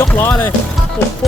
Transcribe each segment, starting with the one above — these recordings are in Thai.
ยกล้อเลย โอ้โห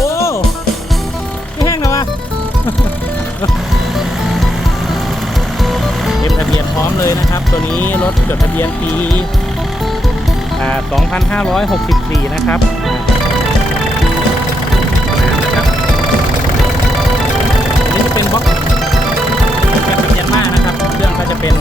ไม่แห้งนะวะเต็มทะเบียนพร้อมเลยนะครับ ตัวนี้รถจดทะเบียนปีอ่า2564 นะครับอ่านะครับอันนี้จะเป็นบล็อกจากเป็นยันมากนะครับ เครื่องก็จะเป็น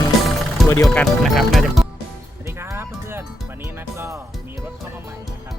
ตัวเดียวกันนะครับ น่าจะสวัสดีครับเพื่อนๆ วันนี้นัดก็มีรถเข้ามาใหม่นะครับ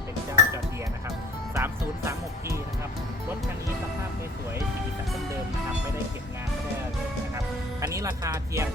3036E นะครับ รถคันนี้สภาพสวยสีสันเดิมนะครับ ไม่ได้เก็บงานไม่ได้อะไรเลยนะครับ คันนี้ราคาเพียง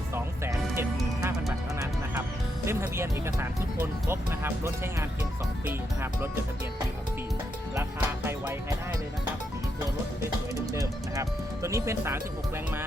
275,000 บาทเท่านั้นนะครับ เล่มทะเบียนเอกสารทุกคนครบนะครับ รถใช้งานเพียง 2 ปีนะครับ รถจดทะเบียนปี64ราคาใครไวใครได้เลยนะครับ สีตัวรถสวยๆเดิมๆนะครับ ตัวนี้เป็น 36 แรงม้า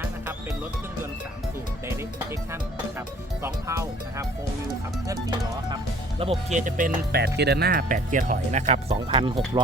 เป็นรถเครื่องยนต์ 3 สูบ Direct Injection นะครับสองเผานะครับโฟวิวขับเคลื่อน4ล้อครับ ระบบเกียร์จะเป็น 8 เกียร์เดินหน้า 8 เกียร์ถอยนะครับ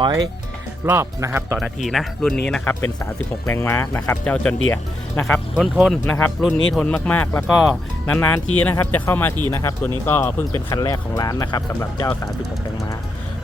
2,600 รอบนะครับต่อนาทีนะ รุ่นนี้นะครับเป็น 36 แรงม้านะครับ เจ้าจอนเดียนะครับทนทนนะครับ รุ่นนี้ทนมากๆ แล้วก็นานๆทีนะครับจะเข้ามาทีนะครับ ตัวนี้ก็เพิ่งเป็นคันแรกของร้านนะครับสำหรับเจ้า 36 แรงม้า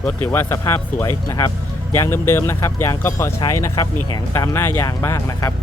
รถถือว่าสภาพสวยนะครับยางเดิมๆนะครับยางก็พอใช้นะครับ มีแหงตามหน้ายางบ้างนะครับ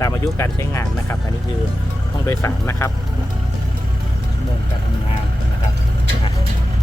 ตามอายุการใช้งานนะครับ อันนี้คือห้องโดยสารนะครับชั่วโมงการทำงานนะครับอะ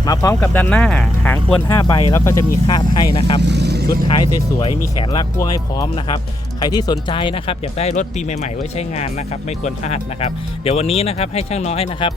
มาพร้อมกับด้านหน้าหางควร5ใบแล้วก็จะมีคาดให้นะครับ ชุดท้ายสวยๆมีแขนลากพ่วงให้พร้อมนะครับใครที่สนใจนะครับอยากได้รถปีใหม่ๆไว้ใช้งานนะครับ ไม่ควรพลาดนะครับ เดี๋ยววันนี้นะครับให้ช่างน้อยนะครับ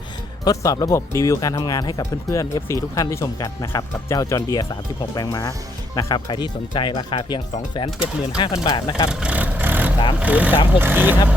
ทดสอบระบบรีวิวการทำงานให้กับเพื่อนๆ FC ทุกท่านได้ชมกันนะครับ กับเจ้าจอร์เดีย36 แรงม้านะครับใครที่สนใจราคาเพียง 275,000 บาทนะครับ 3036 g ครับ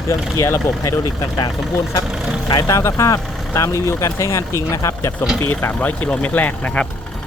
เครื่องเกียร์ระบบไฮดรอลิกต่างๆ สมบูรณ์ครับ ขายตามสภาพตามรีวิวการใช้งานจริงนะครับ จัดส่งฟรี 300 กิโลเมตรแรกนะครับ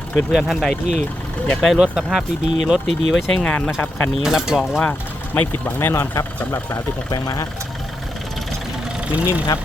เพื่อนๆท่านใดที่อยากได้รถสภาพดีๆ รถดีๆ ไว้ใช้งานนะครับ คันนี้รับรองว่าไม่ผิดหวังแน่นอนครับสำหรับ 36 แรงม้า นิ่มๆ ครับ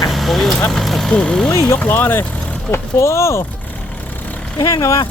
อะโอ้ย ครับ โอ้โหยกล้อเลย โอ้โห ไม่แห้งนะวะ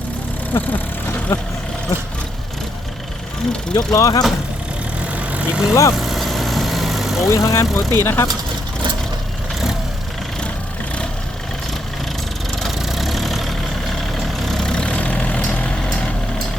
ยกล้อครับ อีกหนึ่งรอบ โอ้ยทำงานปกตินะครับ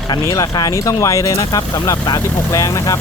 คันนี้ราคานี้ต้องไวเลยนะครับสำหรับ 36 แรงนะครับ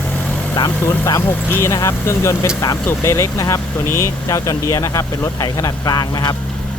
3036 t นะครับ เครื่องยนต์เป็น 3 สูบไดเร็กนะครับ ตัวนี้เจ้าจอนเดียนะครับ เป็นรถไถขนาดกลางนะครับ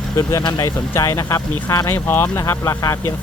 เพื่อนๆท่านใดสนใจนะครับ มีค่าให้พร้อมนะครับ ราคาเพียง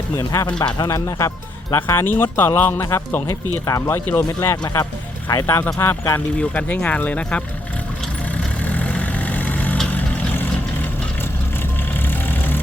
275,000 บาทเท่านั้นนะครับ ราคานี้งดต่อรองนะครับ ส่งให้ฟรี 300 กิโลเมตรแรกนะครับ ขายตามสภาพการรีวิวการใช้งานเลยนะครับ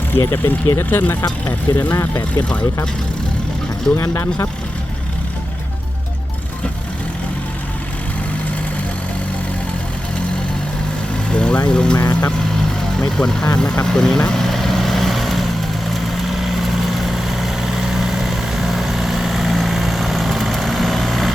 เกียร์จะเป็นเกียร์ชัตเทิลนะครับ 8 เกียร์เดินหน้า 8 เกียร์ถอยครับ ดูงานดันครับ ลงไล่ลงนาครับ ไม่ควรพลาดนะครับตัวนี้นะ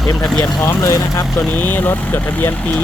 เต็มทะเบียนพร้อมเลยนะครับ ตัวนี้รถจดทะเบียนปี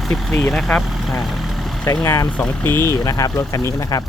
2564 นะครับใช้งาน 2 ปีนะครับ รถคันนี้นะครับ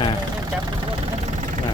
อ่าอ่า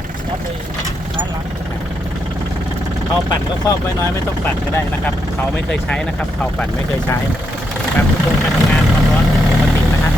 เขาปั่นก็ครอบไว้น้อยไม่ต้องปั่นก็ได้นะครับ เขาไม่เคยใช้นะครับ เขาปั่นไม่เคยใช้ครับตรงการทำงานความร้อนปกตินะฮะ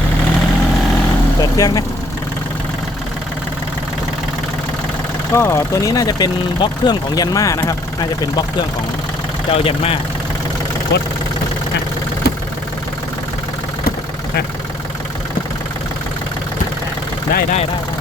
เปิดเครื่องนะก็ตัวนี้น่าจะเป็นบล็อกเครื่องของยันมานะครับ น่าจะเป็นบล็อกเครื่องของเจ้ายันมากดอะอะได้ได้ได้ได้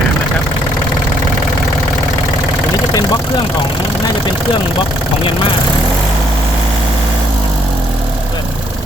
น้ำนะครับตัวนี้จะ เป็นบล็อกเครื่องของน่าจะเป็นเครื่องบล็อกของเยนมา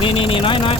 นี่นี่นี่น้อยน้อย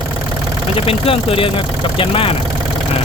มันจะเป็นเครื่องตัวเดียวกับกับยันมาน่ะอ่า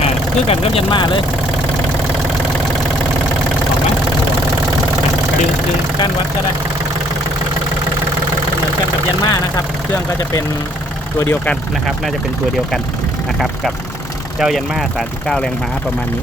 อ่าคือกันกับยันมาเลยออกไหมดึงดึงก้านวัดก็ได้เหมือนกันกับยันมานะครับ เครื่องก็จะเป็นตัวเดียวกันนะครับ น่าจะเป็นตัวเดียวกันนะครับ กับเจ้ายันมา39 แรงม้าประมาณนี้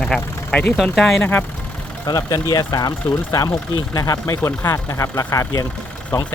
นะครับ ใครที่สนใจนะครับ สำหรับจันเดีย 3036e นะครับไม่ควรพลาดนะครับราคาเพียง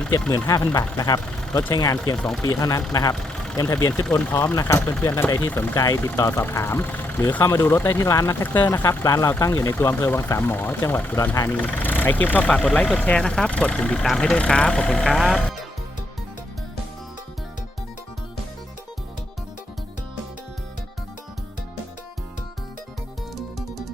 275,000 บาทนะครับรถใช้งานเพียง 2 ปีเท่านั้นนะครับเตรียมทะเบียนชุดโอนพร้อมนะครับเพื่อนๆท่านใดที่สนใจติดต่อสอบถาม หรือเข้ามาดูรถได้ที่ร้านนัทแท็กเตอร์นะครับร้านเราตั้งอยู่ในตัวอำเภอวังสามหมอ จังหวัดอุดรธานีใครคลิปก็ฝากกดไลค์กดแชร์นะครับกดปุ่มติดตามให้ด้วยครับขอบคุณครับ